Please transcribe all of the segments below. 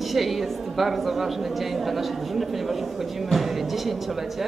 Dzisiaj jest bardzo ważny dzień dla naszej drużyny, ponieważ obchodzimy dziesięciolecie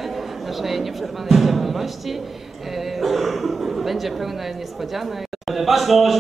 naszej nieprzerwanej działalności. E, Będzie pełne niespodzianek. Baczność!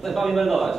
Chcę wami meldować.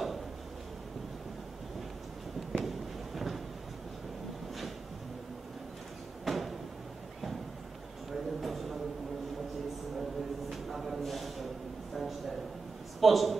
Spocznij.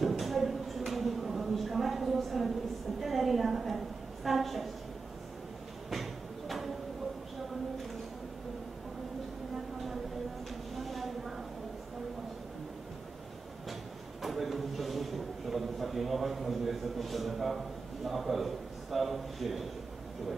Według przyrodnika ogniska Maćku Złowskiego Kienowa komenduje sektor CDH na apelu. Stan 9. Czuwaj.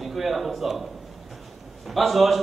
Dziękuję, raport stop. Baczność!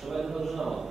To będę drużynowo.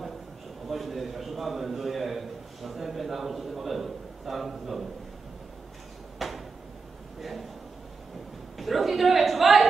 Obwoźny Kaszuba melduje następny na użyty Pawelu. Stan zgodny. Drugi zdrowie, czuwaj!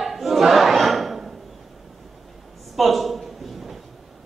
Spocznij.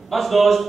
Baczność!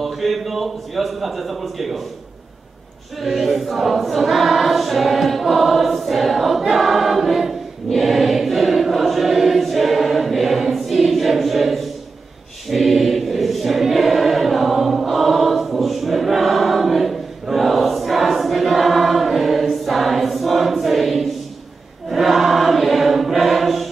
Do hymnu Związku Harcerstwa Polskiego.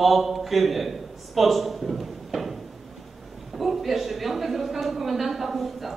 Po hymnie. Spocznij. Punkt pierwszy. Wyjątek z rozkazu komendanta Chłopca.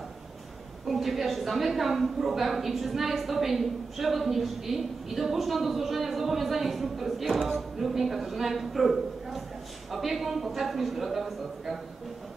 W punkcie pierwszym zamykam próbę i przyznaję stopień przewodniczki i dopuszczam do złożenia zobowiązania instruktorskiego grupie Katarzyna Król. Opiekun pokartmistrz Dorota Wysocka.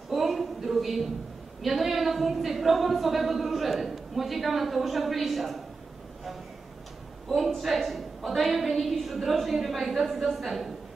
Punkt drugi. Mianuję na funkcję proporcowego drużyny młodzika Mateusza Kulisia. Punkt trzeci. Podaję wyniki śródrocznej rywalizacji zastępów.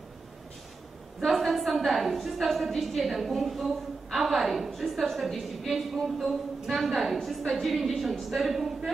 Zastęp sandali 341 punktów, awarii 345 punktów, nandali 394 punkty,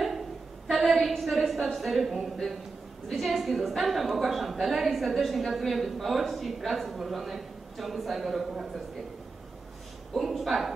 telerii 404 punkty. Zwycięskim zastępem ogłaszam telerii. Serdecznie gratuluję wytrwałości i pracy włożonej w ciągu całego roku harcerskiego. Punkt czwarty.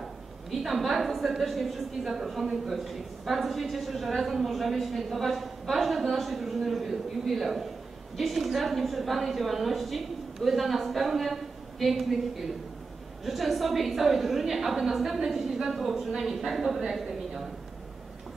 Witam bardzo serdecznie wszystkich zaproszonych gości. Bardzo się cieszę, że razem możemy świętować ważne dla naszej drużyny jubi- jubileusz. 10 lat nieprzerwanej działalności były dla nas pełne pięknych chwil. Życzę sobie i całej drużynie, aby następne 10 lat było przynajmniej tak dobre jak te minione.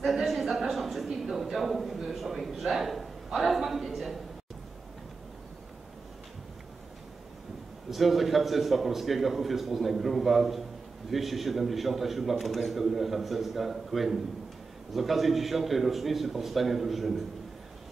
Serdecznie zapraszam wszystkich do udziału w jubileuszowej grze oraz bankiecie. Związek Harcerstwa Polskiego, Hufiec Poznań Grunwald, 277. Poznańska Drużyna Harcerska Kłębi. Z okazji 10. rocznicy powstania drużyny.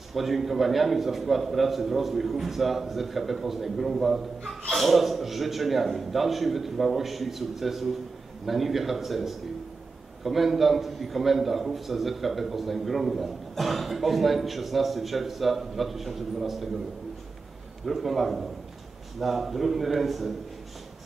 Z podziękowaniami za wkład pracy w rozwój Hufca ZHP Poznań Grunwald oraz życzeniami dalszej wytrwałości i sukcesów na niwie harcerskiej. Komendant i komenda Hufca ZHP Poznań Grunwald. Poznań 16 czerwca 2012 roku. Drugno Magda. Na drobne ręce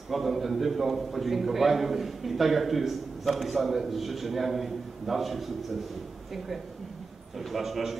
składam ten dyplom w podziękowaniu i tak jak tu jest zapisane z życzeniami dalszych sukcesów. Dziękuję. Baczność.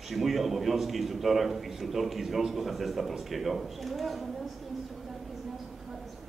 Przyjmuje obowiązki instruktora, instruktorki Związku Harcerstwa Polskiego. Przyjmuję obowiązki instruktorki Związku,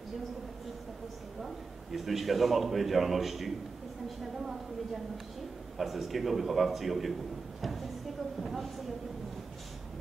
Związku Harcerstwa Polskiego. Jestem świadoma odpowiedzialności Jestem świadoma odpowiedzialności harcerskiego wychowawcy i opiekuna. harcerskiego wychowawcy i opiekuna.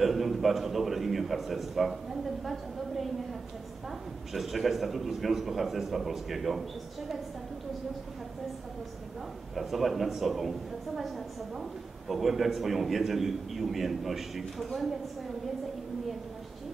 Będę dbać o dobre imię harcerstwa, Będę dbać o dobre imię harcerstwa, przestrzegać statutu Związku Harcerstwa Polskiego, przestrzegać statutu Związku Harcerstwa Polskiego, pracować nad sobą, pracować nad sobą, pogłębiać swoją wiedzę i- umiejętności. pogłębiać swoją wiedzę i umiejętności,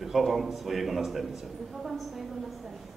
Wychowam swojego następcę. wychowam swojego następcę.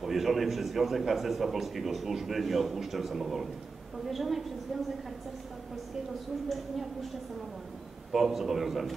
Powierzonej przez Związek Harcerstwa Polskiego służby nie opuszczę samowolnie. Powierzonej przez Związek Harcerstwa Polskiego służby nie opuszczę samowolnie. Po zobowiązaniu.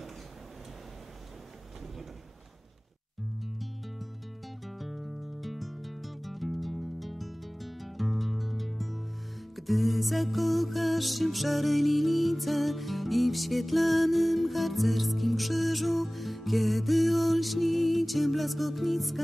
Gdy zakochasz się w szarej lilice i w świetlanym harcerskim krzyżu, kiedy olśni życiem blask ogniska,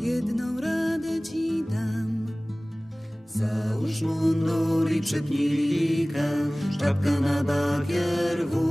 jedną radę ci dam. Załóż mundur i przypnij lika, czapka na bakier włóż,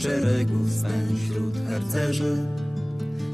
szeregów stań wśród harcerzy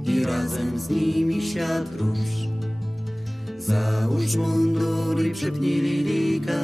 i razem z nimi świat rusz. Załóż mundur i przypnij lilika,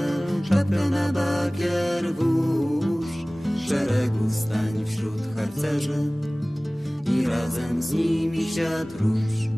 czapkę na bakier włóż, szeregów stań wśród harcerzy i razem z nimi świat rusz.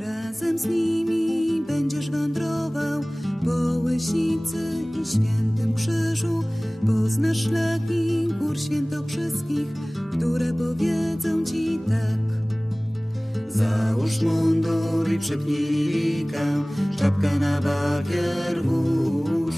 Razem z nimi będziesz wędrował po Łysicy i Świętym Krzyżu. Poznasz szlaki gór świętokrzyskich, które powiedzą ci tak. Załóż mundur i przypnij czapkę na bakier włóż,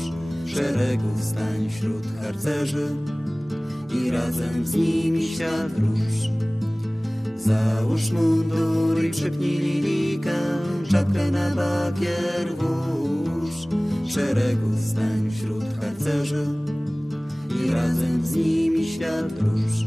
szeregów stań wśród harcerzy i razem z nimi świat rusz. Załóż mundur i przypnij czapkę na bakier włóż, szeregów stań wśród harcerzy i razem z nimi świat rusz.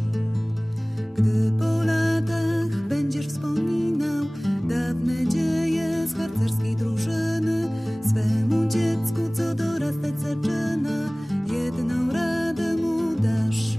Gdy po latach będziesz wspominał dawne dzieje z harcerskiej drużyny, swemu dziecku, co dorastać zaczyna, jedną radę mu dasz.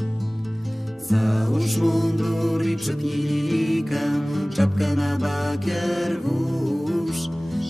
Załóż mundur i przypnij lilika, czapkę na bakier włóż,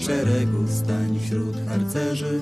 szeregów stań wśród harcerzy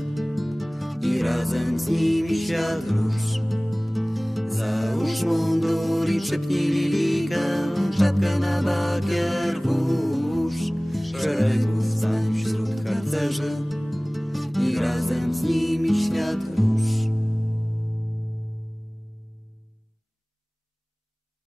i razem z nimi świat rusz. Załóż mundur i przypnij lilika, czapkę na bakier włóż, szeregów stań wśród harcerzy i razem z nimi świat rusz.